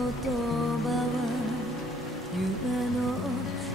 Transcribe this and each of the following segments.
葉は夢の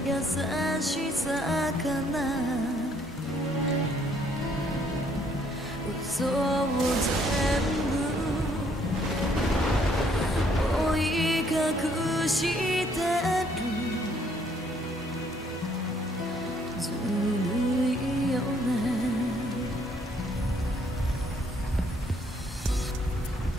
優しさかな。嘘を全部追い隠し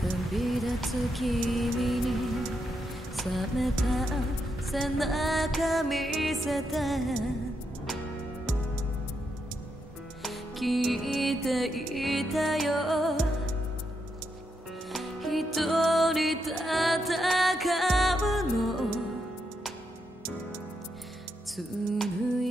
旅立つ君に冷めた背中見せて。聞いていたよ。一人戦うの。ずる